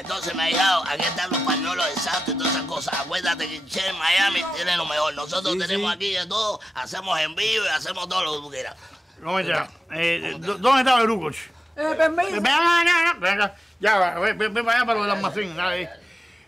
Entonces, me dijo, aquí están los pañuelos de santo y todas esas cosas. Acuérdate que Che Miami tiene lo mejor. Nosotros tenemos aquí de todo, hacemos en vivo y hacemos todo lo que tú quieras. ¿Cómo está? Eh, ¿Dónde está Beruco? Eh, permiso. Ven acá, ven acá. Ya va, ven, ven, ven para allá para del almacén.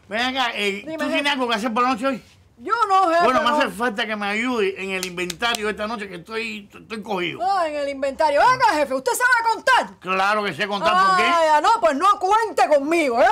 Ven acá, eh, ¿tú tienes algo que hacer por la noche hoy? Yo no, jefe. Bueno, me hace falta que me ayude en el inventario esta noche que estoy, estoy cogido. Ah, en el inventario. Venga, jefe, ¿usted sabe contar? Claro que sé contar por qué. Ah, ya no, pues no cuente conmigo, ¿eh?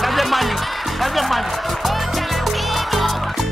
Sal del baño, sal del baño.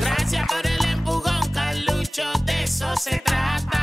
Gracias por el empujón, Carlucho, de eso se trata.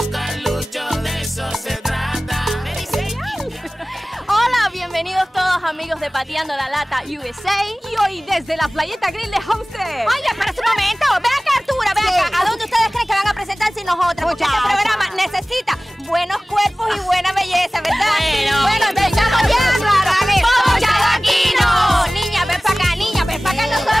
Amigos de Pateando la Lata USA. Y hoy desde la playeta grill de Homestead. Oye, para un momento, ven acá Artura, ven acá. ¿A dónde ustedes creen que van a presentar sin nosotros? Porque este programa necesita buenos cuerpos y buena belleza, ¿verdad? Bueno. bueno empezamos ya. Claro. Dale. Niña, ven para acá, niña, ven para acá nosotros.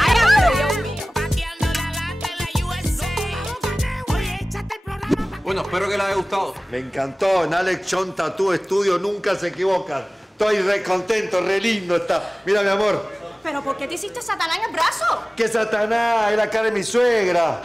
Bueno, espero que les haya gustado. Me encantó, en Alex Chon Tattoo Estudio nunca se equivocan. Estoy re contento, re lindo está. Mira, mi amor, ¿Pero por qué te hiciste satanás en el brazo? que Satanás es la cara de mi suegra.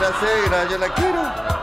La suegra, yo la quiero.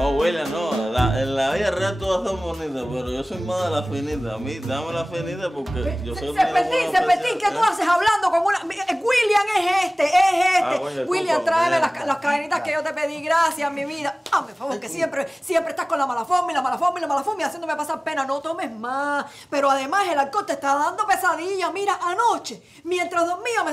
No, William, no. la- en la vida real todas son bonitas, pero yo soy más de la finita. A mí, dame la finita porque yo soy Serpentín, Serpentín, ¿qué tú haces hablando con una... Eh, William es este, es este. Ah, bueno, William, tráeme las, las cadenitas que yo te pedí. Gracias, mi vida. Hazme por favor, que siempre, siempre estás con la mala forma y la mala forma y la mala forma y haciéndome pasar pena. No tomes más. Pero además el alcohol te está dando pesadilla. Mira, anoche, mientras dormía, me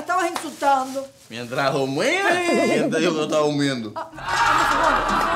estabas insultando. Mientras dormía, ¿quién te dijo que estaba durmiendo? Ah,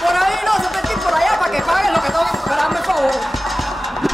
Por ahí no, Serpentín, por allá, para que pagues lo que tengo que pagar, hazme el favor.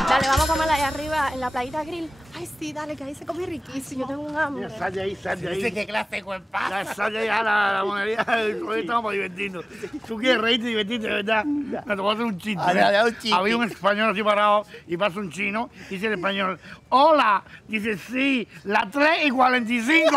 Dale, vamos a comer allá arriba en la playita grill. Ay, sí, dale, que ahí se come riquísimo. Yo tengo un hambre. Ya, sal de ahí, sal de ahí. qué clase de cuerpazo. Ya, sal de ahí a la, la monería. Hoy estamos para divertirnos. Tú quieres reírte y divertirte, ¿verdad? Me te a hacer un chiste. A ver, a ver, un chiste. Había un español así parado y pasa un chino. Dice el español, hola. Dice, sí, las 3 y 45.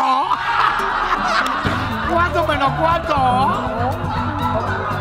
¿Cuánto menos cuánto?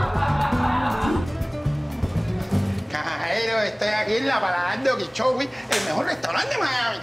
La parada de Okeechobee, el mejor restaurante de Miami.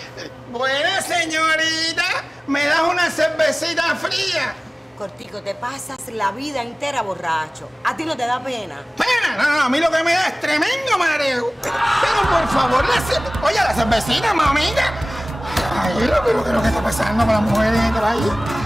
Buena señorita, ¿me das una cervecita fría? Cortico, te pasas la vida entera borracho. ¿A ti no te da pena? Pena, no, no, a mí lo que me da es tremendo mareo. Pero, por favor, la Oye, la cervecita, mamita. Ay, pero ¿qué es lo que está pasando con las mujeres país?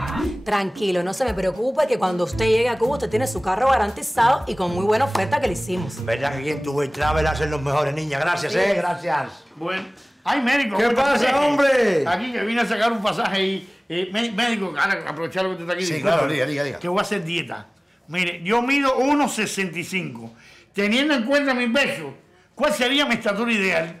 Tranquilo, no se me preocupe que cuando usted llegue a Cuba usted tiene su carro garantizado y con muy buena oferta que le hicimos. ¿Verdad que aquí en tu Way Travel hacen los mejores, niña? Gracias, Sí. eh, gracias. Bueno. Ay, médico. ¿Qué pasa, hombre? Aquí que vine a sacar un pasaje y... eh, mé- médico, ahora aprovechar lo que tú estás aquí. Sí, claro, diga, diga, diga. Que voy a hacer dieta. Mire, yo mido 1,65. Teniendo en cuenta mis besos, ¿cuál sería mi estatura ideal?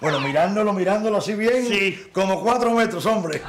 Bueno, mirándolo, mirándolo así bien. Sí. Como cuatro metros, hombre.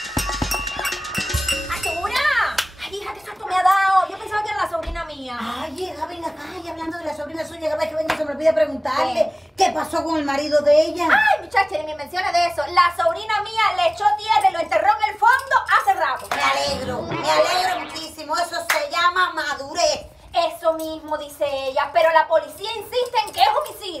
Suya, cada vez que venga se me olvida preguntarle qué pasó con el marido de ella. Ay, muchacha, ni me menciones de eso. La sobrina mía le echó tierra y lo enterró en el fondo hace rato. Me alegro, me alegro muchísimo. Eso se llama madurez. Eso mismo dice ella, pero la policía insiste en que es homicidio.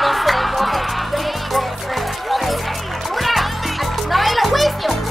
No sé, yo Artura, no hay los juicios.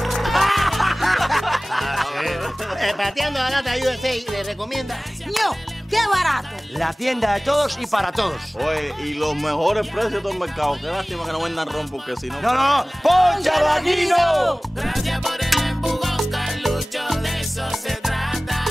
Eh, pateando la lata USA le recomienda. ¡No! ¡Qué barato! La tienda de todos y para todos. Oye, y los mejores precios de todo el mercado. Qué lástima que no vendan ron porque si no... No, no, no. ¡Poncha Vaquino! Gracias por el empujón, Carlucho, de eso se trata.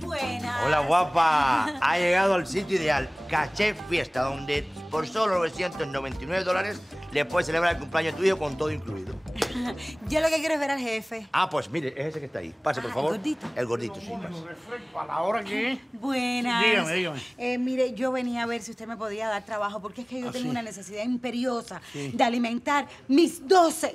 Buena. Hola, guapa. Ha llegado al sitio ideal, Caché Fiesta, donde por solo 999 dólares le puedes celebrar el cumpleaños tuyo con todo incluido. Yo lo que quiero es ver al jefe. Ah, pues mire, es ese que está ahí. Pase, por Ah, favor. ¿el gordito? El gordito, sí, pase. Refresco a la hora que es. Buenas. Dígame, dígame. Eh, mire, yo venía a ver si usted me podía dar trabajo, porque es que yo Ah, tengo sí. una necesidad imperiosa Sí. de alimentar mis 12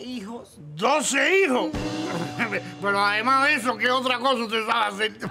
hijos. ¡12 hijos! Pero además de eso, ¿qué otra cosa usted sabe hacer?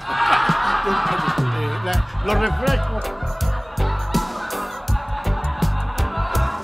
Eh, Los refrescos.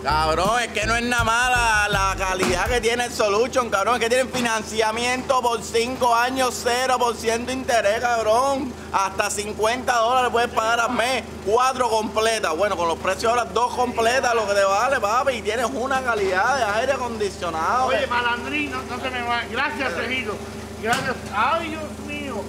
Cabrón, es que no es nada mala la calidad que tiene el Solution, cabrón. Es que tienen financiamiento por 5 años, 0% interés, cabrón. Hasta 50 dólares puedes pagar al mes. Cuatro completas. Bueno, con los precios ahora, dos completas, lo que te vale, papi. Y tienes una calidad de aire acondicionado. Oye, malandrín, no, no se me va. Gracias, Sergito. Gracias. Ay, Dios mío.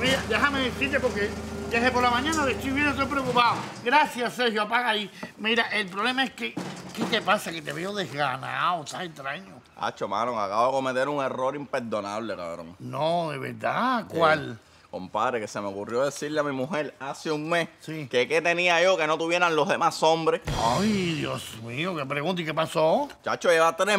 Mira, déjame decirte porque desde por la mañana le estoy viendo, estoy preocupado. Gracias, Sergio, apaga ahí. Mira, el problema es que, ¿qué te pasa? Que te veo desganado, estás extraño. Hacho, mano, acabo de cometer un error imperdonable, cabrón. No, de verdad, ¿cuál? Eh, compadre, que se me ocurrió decirle a mi mujer hace un mes que qué tenía yo que no tuvieran los demás hombres. Ay, Dios mío, qué pregunta, ¿y qué pasó? Chacho, lleva tres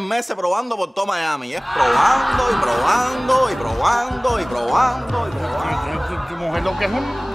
meses probando por todo Miami. Es probando y probando y probando y probando y probando. Tu, tu mujer lo que es un...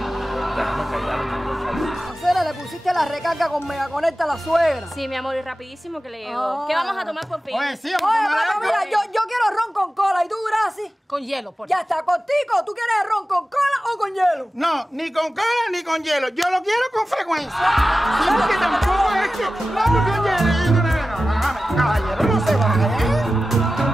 Acera, le pusiste la recarga con Megaconecta a la suegra. Sí, mi amor, y rapidísimo que le llegó. ¿Qué vamos a tomar por fin? Oye, papá, mira, yo, yo quiero ron con cola. ¿Y tú, Graci? Con hielo, por Ya está, contigo. ¿Tú quieres ron con cola o con hielo? No, ni con cola ni con hielo. Yo lo quiero con frecuencia. Sí, porque tampoco es que. Vamos con hielo.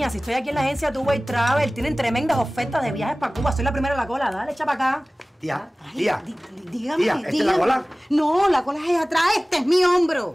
Niña, si estoy aquí en la agencia Two Way Travel, tienen tremendas ofertas de viajes para Cuba. Soy la primera en la cola. Dale, echa para acá. Tía, tía. Dígame, Tía, ¿esta es la cola? No, la cola es allá atrás. Este es mi hombro.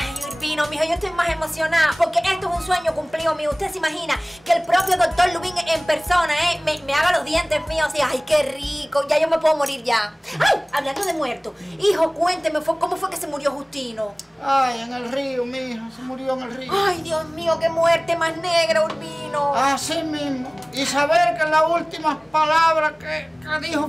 Ay, Urbino, mijo, yo estoy más emocionada porque esto es un sueño cumplido, mijo. Usted se imagina que el propio doctor Lubin en persona, ¿eh? Me, me haga los dientes míos y, ay, qué rico, ya yo me puedo morir ya. Ay, hablando de muerto, hijo, cuénteme, ¿cómo fue que se murió Justino? Ay, en el río, mijo. Se murió en el río. Ay, Dios mío, qué muerte más negra, Urbino. Así mismo. Y saber que las últimas palabras que, que dijo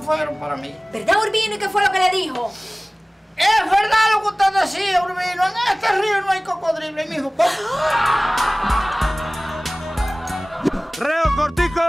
fueron para mí. ¿Verdad, Urbino? ¿Y qué fue lo que le dijo? Es verdad lo que usted decía, Urbino. En este río no hay cocodrilo. Y mijo, Reo cortico.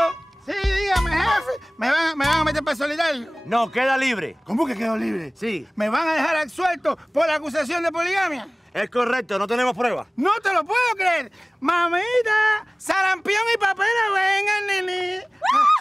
Sí, dígame, jefe. ¿Me van, ¿Me van a meter para solidario? No, queda libre. ¿Cómo que quedó libre? Sí. ¿Me van a dejar absuelto por la acusación de poligamia? Es correcto, no tenemos pruebas. No te lo puedo creer. Mamita, sarampión y papel, vengan, nene. Gracias,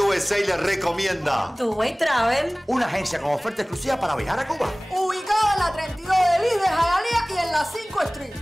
USA le recomienda. Way Travel. Una agencia con oferta exclusiva para viajar a Cuba. Ubicada en la 32 de Liz de Jayalía y en la 5 Street.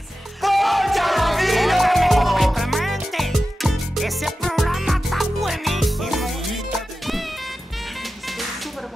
Ese programa está buenísimo.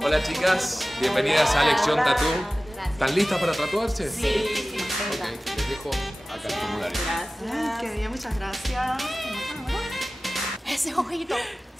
Hola chicas, bienvenidas a Lección Tattoo. ¿Están listas para tatuarse? Sí. Ok, les dejo acá el formulario. Ay, qué bien, muchas gracias. Ese ojito.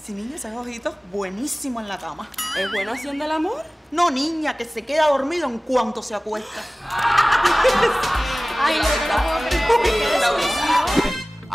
Sí, niña, ese ojito buenísimo en la cama. ¿Es bueno haciendo el amor? No, niña, que se queda dormido en cuanto se acuesta. Ay, no te lo puedo creer.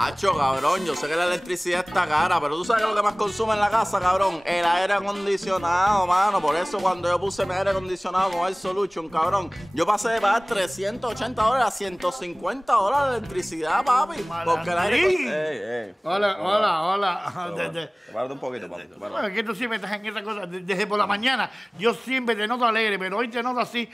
Hacho, cabrón, yo sé que la electricidad está cara, pero tú sabes que lo que más consume en la casa, cabrón, el aire acondicionado, mano. Por eso cuando yo puse mi aire acondicionado con el Solution, cabrón, yo pasé de pagar 380 dólares a 150 dólares de electricidad, papi. Porque el aire... Malandrín. Ey, ey. Hola, hola, hola. De- de- Párate un poquito, papi. párate. Bueno, es que tú siempre estás en esa cosa. de- Desde por la mañana, yo siempre te noto alegre, pero hoy te noto así,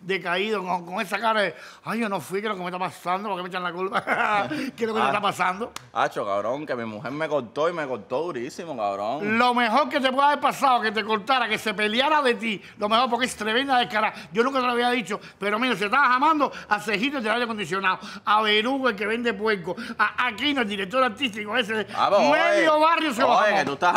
decaído, con, con esa cara de, ay, yo no fui, ¿qué es lo que me está pasando? ¿Por qué me echan la culpa? ¿Qué es lo que te Ah. está pasando? Hacho, cabrón, que mi mujer me cortó y me cortó durísimo, cabrón. Lo mejor que te puede haber pasado, que te cortara, que se peleara de ti, lo mejor porque es tremenda descarada. Yo nunca te lo había dicho, pero mira, se estabas amando a Cejito del aire acondicionado, a Berugo el que vende puerco, a Aquino el director artístico ese, Ah, pues, medio oye, barrio se Oye, bajó. que tú estás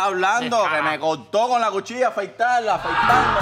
hablando, que me cortó con la cuchilla afeitarla, afeitando,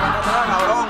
cabrón.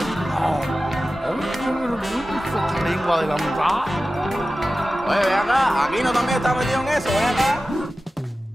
Lengua adelantada. Oye, ven acá, Aquino también está metido en eso, ven acá.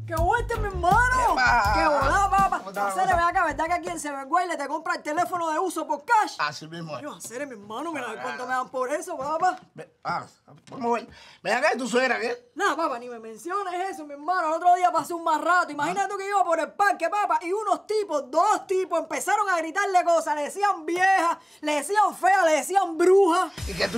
¡Qué vuelta, mi hermano! ¡Qué volada, papá! Acere, ven acá, ¿verdad que aquí en Severgüey te compra el teléfono de uso por cash? Así mismo es. Yo, Acere, mi hermano, mira cuánto me dan por eso, papá. Ah, vamos a ver. Ven acá, ¿tu suegra qué? Nada, papá, ni me menciones eso, mi hermano. El otro día pasé un más rato. Imagínate tú que iba por el parque, papá, y unos tipos, dos tipos, empezaron a gritarle cosas. Le decían vieja, le decían fea, le decían bruja. ¿Y qué tú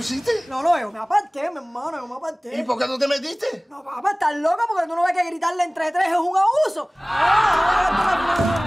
hiciste? No, no, yo me aparté, mi hermano, yo me aparté. ¿Y por qué no te metiste? No, papá, estás loca porque tú no ves que gritarle entre tres es un abuso. Hacho,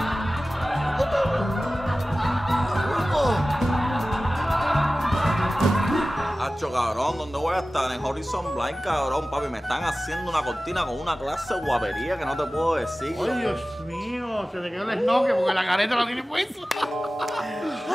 cabrón. ¿Dónde voy a estar? En Horizon Blind, cabrón, papi. Me están haciendo una cortina con una clase de guapería que no te puedo decir. Ay, Dios mío, se te quedó el snoque porque la careta la tiene puesta.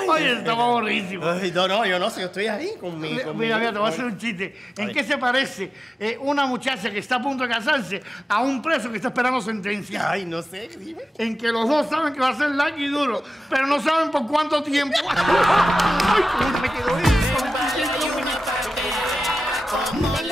Oye, estamos aburridísimos. Ay, no, no, yo no sé, yo estoy ahí con mi... Mira, con mira, mi- mira, te voy a hacer un chiste. ¿En Ay. qué se parece eh, una muchacha que está a punto de casarse a un preso que está esperando sentencia? Ay, no sé, dime. En que los dos saben que va a ser largo y duro, pero no saben por cuánto tiempo. Ay, ¿cómo me quedó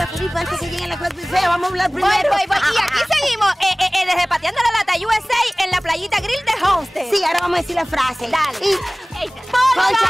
Venga, Felipe, antes que lleguen las cuatro y fea, vamos a hablar Voy, primero. voy, voy. Y aquí seguimos, eh, eh, eh, desde Pateando la Lata USA, en la playita grill de Homestead. Sí, ahora vamos a decir la frase. Dale. Y... ¡Poncha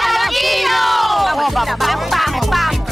Vamos, vamos, vamos, vamos, vamos.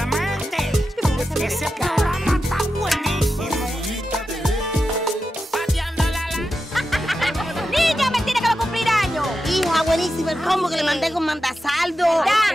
Buenísimo el combo que le mandé con mandasaldo.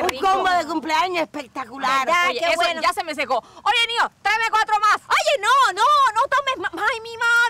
Un combo de cumpleaños espectacular. Oye, qué eso bueno. ya se me secó. Oye, niño, tráeme cuatro más. Oye, no, no, no tomes más. Ay, mi madre,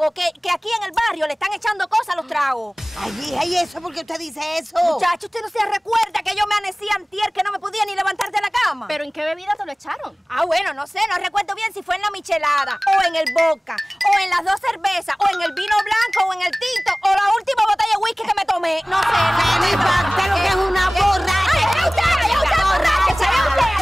me que, que aquí en el barrio le están echando cosas a los tragos. Ay, hija, ¿y eso? ¿Por qué usted dice eso? Muchacho, usted no se recuerda que yo me anecí antier que no me podía ni levantar de la cama. ¿Pero en qué bebida te lo echaron? Ah, bueno, no sé, no recuerdo bien si fue en la michelada, o en el boca, o en las dos cervezas, o en el vino blanco, o en el tinto, o la última botella de whisky que me tomé. No sé. no. Felipa, usted lo que es una borracha. ¡Ay, es usted! ¡Es usted borracha! ¡Es usted!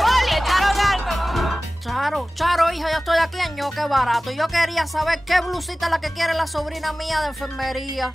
¡Oli, echaron algo! Charo, Charo, hija, yo estoy aquí en Ñoque Barato. Yo quería saber qué blusita es la que quiere la sobrina mía de enfermería.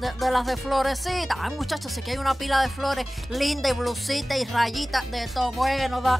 De, de las de florecita. Ay, muchachos, sí que hay una pila de flores linda y blusita y rayitas de todo. Bueno, da.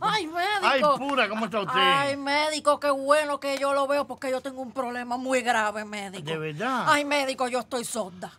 Ay, médico. Ay, pura, ¿cómo está usted? Ay, médico, qué bueno que yo lo veo porque yo tengo un problema muy grave, médico. ¿De verdad? Ay, médico, yo estoy sorda.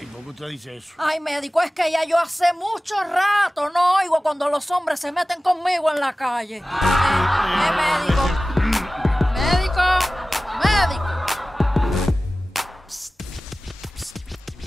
¿Y por qué usted dice eso? Ay, médico, es que ya yo hace mucho rato no oigo cuando los hombres se meten conmigo en la calle. Eh, eh, médico. Médico. Médico.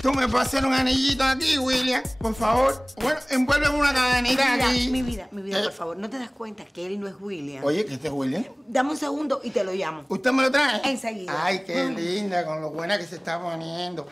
¿Tú me puedes hacer un anillito aquí, William? Por favor. Bueno, envuélveme una cadenita Mira, aquí. mi vida, mi vida, Eh. por favor, ¿no te das cuenta que él no es William? Oye, que este es William. Dame un segundo y te lo llamo. ¿Usted me lo trae? Enseguida. Ay, qué Mm. linda, con lo buena que se está poniendo.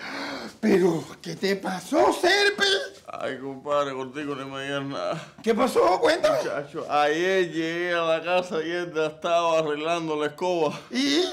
Pero, ¿qué te pasó, Serpi? Ay, compadre, contigo no me digas nada. ¿Qué pasó? Cuéntame. Muchacho, ayer llegué a la casa y él ya estaba arreglando la escoba. ¿Y?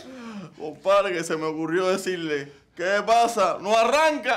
Compadre, que se me ocurrió decirle, ¿qué pasa? ¡No arranca!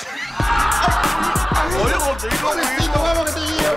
Oye, contigo, Pobrecito, vamos que te llevo.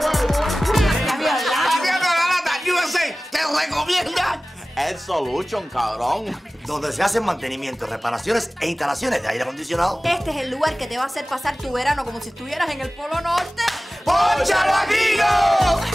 Pateando la lata USA te recomienda el Solution, cabrón. Donde se hacen mantenimientos, reparaciones e instalaciones de aire acondicionado. Este es el lugar que te va a hacer pasar tu verano como si estuvieras en el Polo Norte. ¡Pónchalo aquí!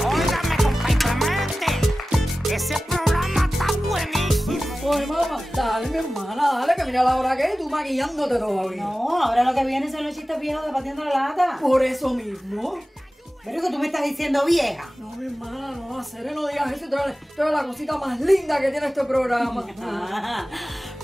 Óigame, compadre Clemente. Ese programa está buenísimo. Oye, mamá, dale, mi hermana, dale, que mira la hora que hay, tú maquillándote todavía. No, ahora lo que viene son los chistes viejos de Pateando la Lata. Por eso mismo. Pero que tú me estás diciendo vieja. No, mi hermana, no, hacer no digas eso, tú eres, tú eres la cosita más linda que tiene este programa.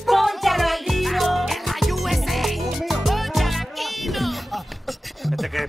¡Pónchalo aquí! En la USA. Aquí, Este que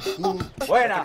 Buena.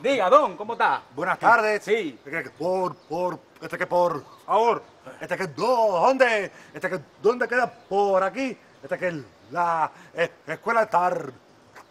Diga, Don, ¿cómo está? Buenas tardes. Sí. Este que por, por, este que por favor. Este que do- ¿dónde? Este que dónde queda por aquí. Este que la eh, escuela tar,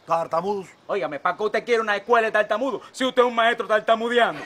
tartamudos. Óigame, ¿para qué usted quiere una escuela de tartamudo si usted es un maestro tartamudeando?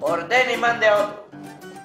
Ordene y mande a otro.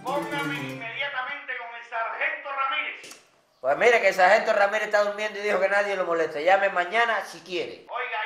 Póngame inmediatamente con el sargento Ramírez. Pues mire que el sargento Ramírez está durmiendo y dijo que nadie lo moleste. Llame mañana si quiere. Oiga,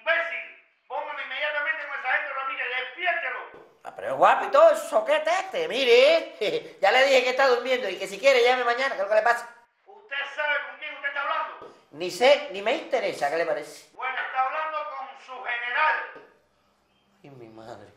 imbécil, póngame inmediatamente con el sargento Ramírez, despiértelo. Ah, pero es guapo y todo, es soquete este, mire. ya le dije que está durmiendo y que si quiere llame mañana, ¿qué es lo que le pasa? ¿Usted sabe con quién usted está hablando? Ni sé, ni me interesa, ¿qué le parece? Bueno, está hablando con su general. Ay, mi madre.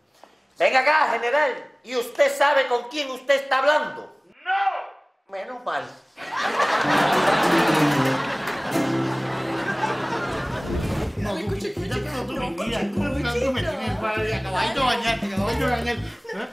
Venga acá, general. ¿Y usted sabe con quién usted está hablando? ¡No! Menos mal. No, tú, quítatelo tú, mi vida. ¿Cómo tú me tienes padre? Acabadito de bañarte, acabadito de bañarte. ¿Eh?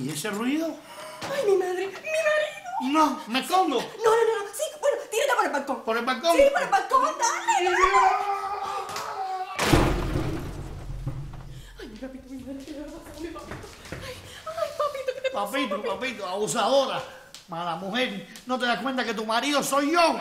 ¿Y ese ruido? Ay, mi madre, mi marido. No, me escondo. No, no, no, no, sí, bueno, tírate por el balcón. ¿Por el balcón? Sí, por el balcón, dale. Papito, papito, abusadora, mala mujer, ¿no te das cuenta que tu marido soy yo?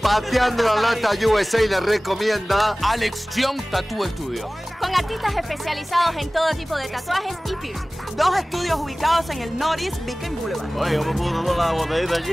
Pateando la lata USA le recomienda Alex Young Tattoo Studio. Con artistas especializados en todo tipo de tatuajes y piercings. Dos estudios ubicados en el Norris Beacon Boulevard. Oye, yo me puedo tomar la botellita aquí.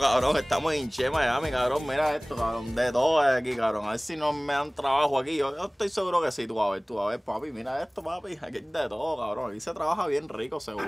Cabrón, estamos en Che, Miami, cabrón. Mira esto, cabrón. De todo aquí, cabrón. A ver si no me dan trabajo aquí. Yo, yo estoy seguro que sí, tú a ver, tú a ver, papi. Mira esto, papi. Aquí hay de todo, cabrón. Aquí se trabaja bien rico, seguro.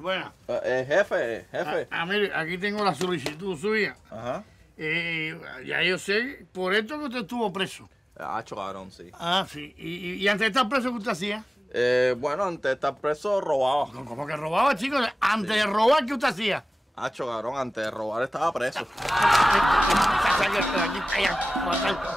Bueno, Eh, eh, jefe, jefe. ah, mire, aquí tengo la solicitud suya. Ajá. Eh, ya yo sé, por esto que usted estuvo preso. Acho, cabrón, sí. Ah, sí. Y, y, y antes de estar preso, ¿qué usted hacía? Eh, bueno, antes de estar preso, robaba. ¿Cómo que robaba, chicos? Antes de robar, ¿qué usted hacía? Acho, cabrón, antes de robar estaba preso. Aquí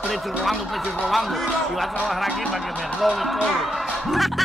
preso robando, preso robando. Y va a trabajar aquí para que me robe todo.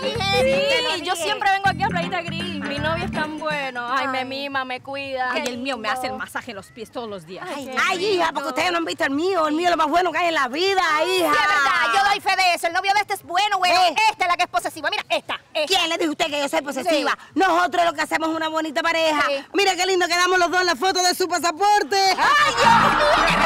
Dije, sí. Yo siempre vengo aquí a Playita Grill. Mi novio es tan bueno. Ay, me mima, me cuida. Ay, el mío me hace el masaje en los pies todos los días. Ay, ay, hija, porque ustedes no han visto el mío. El mío es lo más bueno que hay en la vida, hija. Sí, es verdad, yo doy fe de eso. El novio de este es bueno, güey. Eh. Esta es la que es posesiva. Mira, esta. esta. ¿Quién le dijo usted que yo soy posesiva? Sí. Nosotros lo que hacemos es una bonita pareja. Sí. Mira qué lindo quedamos los dos en la foto de su pasaporte. ¡Ay, Dios mío, qué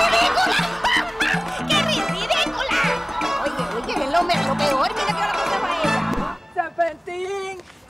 ridícula! ¡Qué ridícula! Oye, oye, es lo, lo peor. Mira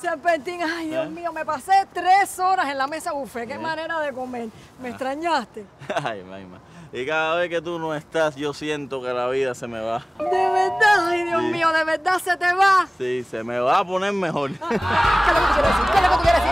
Serpentín, ay Dios mío, me pasé tres horas en la mesa buffet, qué manera de comer. ¿Me extrañaste? Ay, Maima. Y cada vez que tú no estás, yo siento que la vida se me va. De verdad, ay Dios Sí. mío, de verdad se te va. Sí, se me va a poner mejor. ¿Qué es lo que tú quieres decir? ¿Qué es lo que tú quieres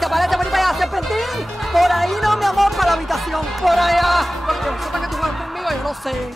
decir? Parece por para allá, serpentín. Por ahí no, mi amor, para la habitación, por allá. Porque sepa que tú juegas conmigo, yo no sé.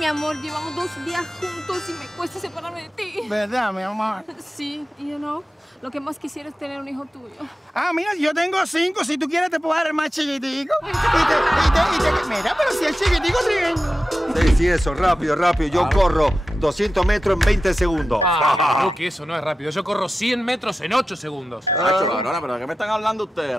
Mi amor, llevamos dos días juntos y me cuesta separarme de ti. ¿Verdad, mi amor? Sí, y you know, lo que más quisiera es tener un hijo tuyo. Ah, mira, yo tengo cinco. Si tú quieres, te puedo dar el más chiquitico. Y te, y te, y te- mira, pero si es chiquitico, sí. Sí, sí, eso, rápido, rápido. Yo corro 200 metros en 20 segundos. Ah, Rookie, eso no es rápido. Yo corro 100 metros en 8 segundos. Acho, cabrona, pero ¿de qué me están hablando ustedes?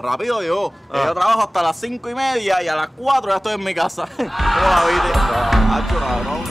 Rápido yo. Que Yo trabajo hasta las 5 y media y a las 4 ya estoy en mi casa. ¿Cómo la viste? Cabrón,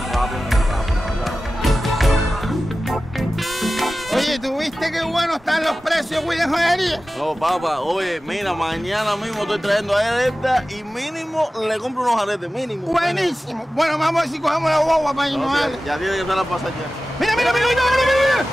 viste qué bueno están los precios, William Joyería? No, papá, oye, mira, mañana mismo estoy trayendo a él esta y mínimo le compro unos aretes, mínimo. Buenísimo. Bueno, vamos a ver si cogemos la guagua para irnos, ya, tiene que estar la pasar ya. Mira, mira, mira, mira, mira,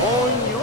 Coño,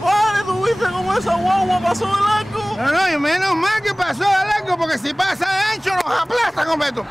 compadre, ¿tú viste cómo esa guagua pasó de largo? mira. No, no, y menos mal que pasó de largo, porque si pasa de ancho nos aplasta completo.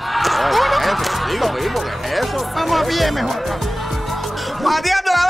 Digo, mismo, ¿qué es eso? Vamos a pie mejor. Pateando la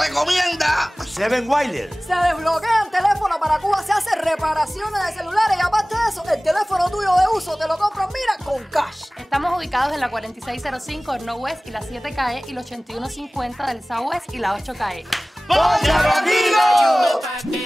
recomienda. Seven Wilder. Se desbloquea el teléfono para Cuba, se hace reparaciones de celulares y aparte de eso, el teléfono tuyo de uso te lo compras, mira, con cash. Estamos ubicados en la 4605 del Northwest y la 7KE y la 8150 del Southwest y la 8KE. ¡Pónchalo aquí,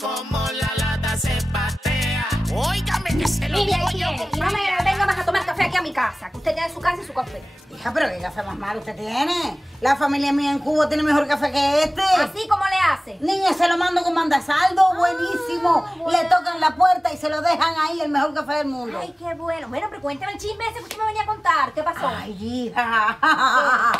cómo la lata se patea. Óigame que se lo Niña, digo ¿y yo. me venga más a tomar café aquí a mi casa, que usted tiene su casa y su café. Hija, pero qué café más malo usted tiene. La familia mía en Cuba tiene mejor café que este. ¿Así como le hace? Niña, se lo mando con mandasaldo, buenísimo. Le tocan la puerta y se lo dejan ahí, el mejor café del mundo. Ay, qué bueno. Bueno, pero cuéntame el chisme ese que usted me venía a contar. ¿Qué pasó? Ay, hija.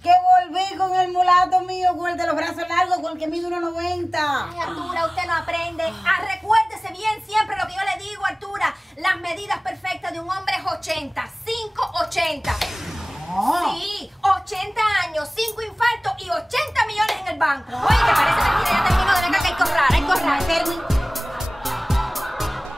que volví con el mulato mío, con el de los brazos largos, con el que mide 1,90. Ay, Artura, usted no aprende. Ah, recuérdese bien siempre lo que yo le digo, Artura. Las medidas perfectas de un hombre es 80. 5,80. Sí, 80 años, 5 infartos y 80 millones en el banco. Oye, ¿te parece mentira? Ya termino de ver que hay que correr, hay que correr.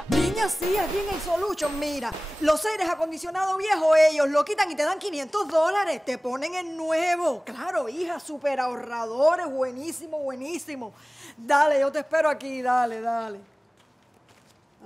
Niña, sí, aquí en el Solution, mira, los aires acondicionados viejos, ellos lo quitan y te dan 500 dólares, te ponen el nuevo. Claro, hija, súper ahorradores, buenísimo, buenísimo. Dale, yo te espero aquí, dale, dale.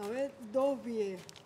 A ver, dos viejos.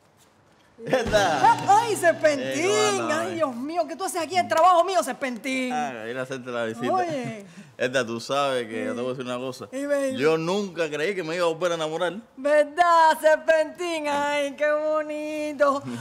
¿Verdad? Ah, ¡Ay, Eh, Serpentín! ¿cómo anda, ¡Ay, mami? Dios mío! ¿Qué tú haces aquí? El trabajo mío, Serpentín. Ah, ir a hacerte la visita. Oye. Edda, tú sabes que yo te voy a decir una cosa. Yo nunca creí que me iba a volver a enamorar. ¿Verdad, Serpentín? ¡Ay, qué bonito!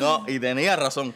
No, y tenía razón.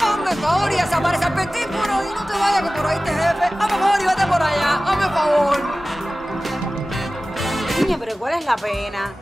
Hazme favor y desaparece el pentífero y no te vayas que por ahí te jefe. Hazme favor y vete por allá. Hazme favor. Niña, pero ¿cuál es la pena?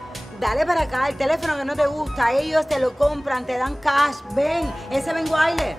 Dale para acá el teléfono que no te gusta. Ellos te lo compran, te dan cash. Ven, ese Ben Wilder.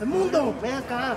El mundo, ven acá.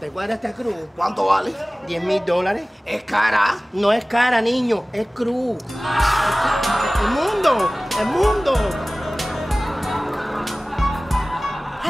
¿Te cuadra esta cruz? ¿Cuánto vale? 10 mil dólares. ¿Es cara? No es cara, niño, es cruz. El mundo, el mundo.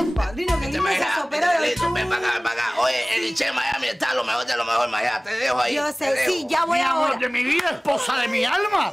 Ay, padrino, que yo me sopera de Miguelito, ven para acá, ven para acá. Oye, el Liche Miami está lo mejor de lo mejor, Maya. Te dejo ahí. Yo sé, sí, ya voy Mi amor ahora. de mi vida, esposa de mi alma.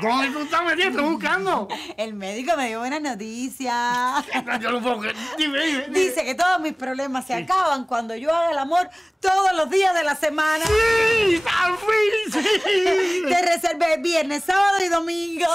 ¿Dónde tú estás metida? Estoy buscando. El médico me dio buenas noticias. Yo no puedo creer. Dime, dime, dime. Dice que todos mis problemas se acaban cuando yo haga el amor todos los días de la semana. ¡Sí! ¡Al fin! ¡Sí! Te reservé viernes, sábado y domingo.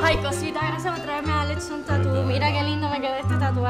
Ay, cosita,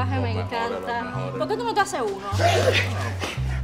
me encanta. ¿Por qué tú no te haces uno?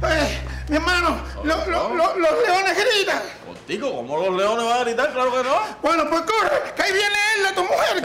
Eh, mi hermano, lo- lo- lo- los leones gritan. Contigo, ¿cómo los leones van a gritar? Claro que no. Bueno, pues corre, que ahí viene él, la tu mujer.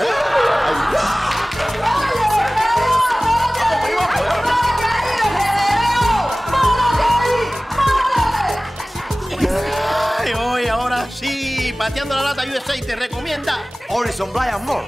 Ay, oye, ahora sí, pateando la lata USA te recomienda. Horizon Brian Moore.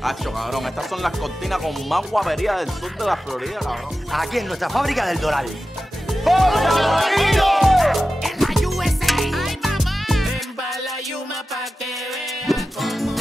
Hacho, cabrón, estas son las cortinas con más guapería del sur de la Florida, cabrón. Aquí en nuestra fábrica del Doral. En la USA. Ay, mamá. La Yuma pa' que veas cómo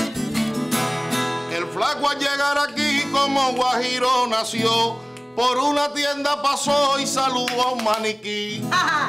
El flaco al llegar aquí como Guajiro nació. Por una tienda pasó y saludó a un maniquí.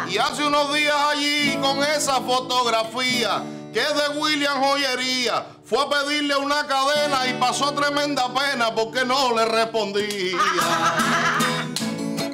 Y hace unos días allí con esa fotografía que es de William Joyería. Fue a pedirle una cadena y pasó tremenda pena porque no le respondía.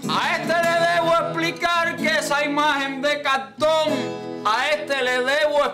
A este le debo explicar que esa imagen de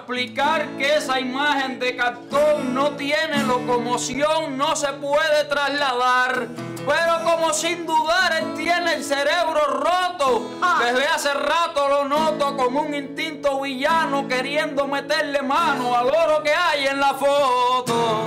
explicar que esa imagen de cartón no tiene locomoción, no se puede trasladar. Pero como sin dudar él tiene el cerebro roto, desde hace rato lo noto como un instinto villano queriendo meterle mano al oro que hay en la foto.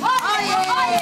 Oye, oye,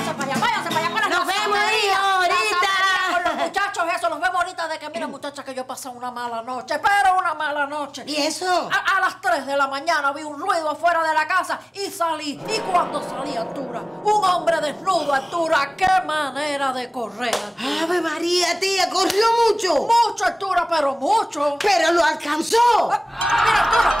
muchachos, eso, nos vemos ahorita de que, mira, muchachas, que yo pasé una mala noche, pero una mala noche. ¿Y eso? A, a las 3 de la mañana vi un ruido afuera de la casa y salí. Y cuando salí, Artura, un hombre desnudo, Artura, qué manera de correr. Artura. Ave María, tía, corrió mucho. Mucho, Artura, pero mucho. Pero lo alcanzó. Mira, Artura,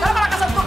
para la casa.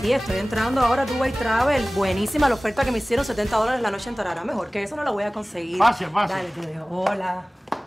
Sí, estoy entrando ahora a Dubai Travel. Buenísima la oferta que me hicieron, 70 dólares la noche en Tarara. Mejor que eso no la voy a conseguir. Pase, pase. Dale, te dejo. Hola.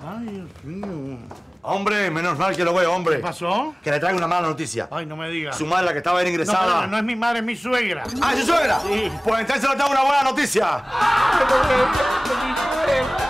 Ay, Dios mío. Hombre, menos mal que lo veo, hombre. ¿Qué pasó? Que le traigo una mala noticia. Ay, no me digas. Su madre, la que estaba bien No, ingresada. perdona, no es mi madre, es mi suegra. ¡Ah, su suegra! Sí. Pues entonces le tengo una buena noticia. Este,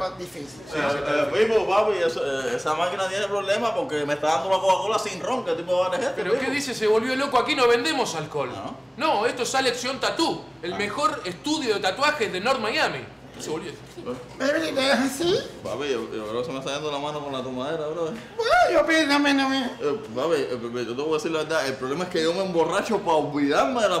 difícil. Eh, eh, Pipo, papi, eso- eh, esa máquina tiene problemas porque me está dando una Coca-Cola sin ron. ¿Qué tipo de bar es este? ¿Pero qué dice? Se volvió loco. Aquí no vendemos alcohol. No, esto es Alexion Tattoo, el mejor estudio de tatuajes de North Miami. Se volvió. ¿Es así? Papi, yo, yo creo que se me está yendo la mano con la tomadera, bro. Bueno, yo pienso, no me... papi, eh, eh, yo te voy a decir la verdad. El problema es que yo me emborracho para olvidarme de las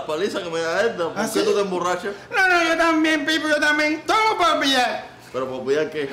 palizas que me da esta. ¿Por ¿Ah, qué sí? tú te emborrachas? No, no, yo también, Pipo, yo también. Todo para olvidar. Pero por olvidar qué.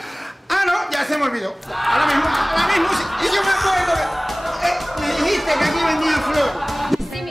Ah, no, ya se me olvidó. Ahora mismo, ahora mismo, y yo me acuerdo que eh, me dijiste que aquí vendían flores.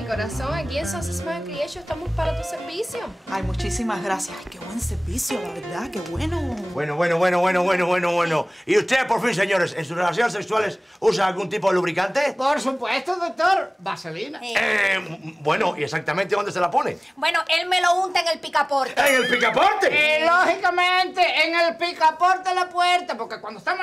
Corazón, aquí en Sunset Smile Creation estamos para tu servicio. Ay, muchísimas gracias. Ay, qué buen servicio, la verdad, qué bueno. Bueno, bueno, bueno, bueno, bueno, bueno, bueno. ¿Y ustedes, por fin, señores, en sus relaciones sexuales usan algún tipo de lubricante? Por supuesto, doctor. Vaselina. Eh, bueno, ¿y exactamente dónde se la pone? Bueno, él me lo unta en el picaporte. ¿En el picaporte? Y lógicamente en el picaporte de la puerta, porque cuando estamos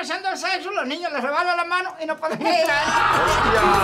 haciendo el sexo, los niños les rebalan la mano y no pueden Eh, entrar.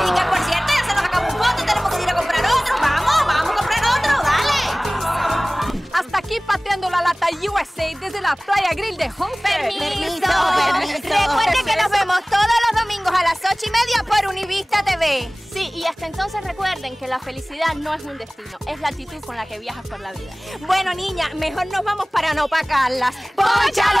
Y que por cierto, ya se nos acabó un tenemos que ir a comprar otro. Vamos, vamos a comprar otro, dale. Hasta aquí pateando la lata USA desde la playa grill de Homestead. Permiso, permiso. Recuerden que nos vemos todos los domingos a las 8 ocho y media por Univista TV. Sí, y hasta entonces recuerden que la felicidad no es un destino, es la actitud con la que viajas por la vida. Bueno, niña, mejor nos vamos para no opacarlas. ¡Pónchalo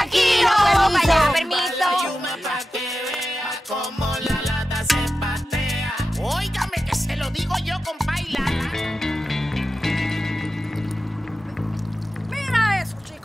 aquí! Nos vemos para allá, permiso.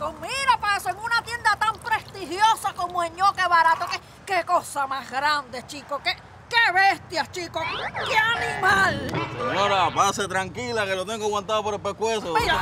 Chicos, mira para eso, en una tienda tan prestigiosa como Ñoque Barato. ¿Qué, qué cosa más grande, chicos, qué, qué bestias, chicos, qué animal. Señora, pase tranquila que lo tengo aguantado por el pescuezo. Mira,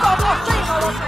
como sí, no lo sé.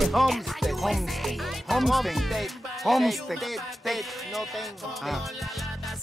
De Homestead, Homestead, Homestead, Homestead. No tengo. Ah,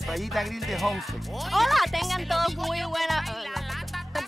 Rayita grill de Homestead. Hola, tengan todos muy buena...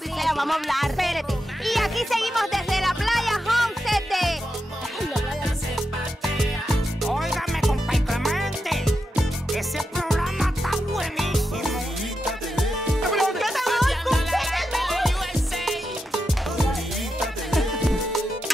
Sí, vamos a hablar. Espérate. Y aquí seguimos desde la playa Homestead de... Óigame, compa y Clemente. Ese programa está buenísimo. ¿Pero qué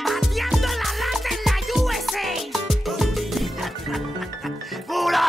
Pateando la lata en la USA. ¡Pura!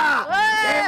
¿Qué ¡Eh!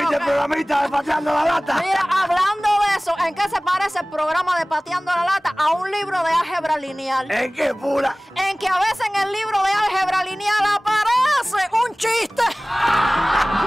¿Viste el programita de Pateando la Lata? Mira, hablando de eso, ¿en qué se parece programa de Pateando la Lata a un libro de álgebra lineal. ¿En qué pura? En que a veces en el libro de álgebra lineal aparece un chiste. Ah,